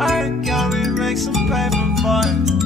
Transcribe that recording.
I gotta make some paper, boy.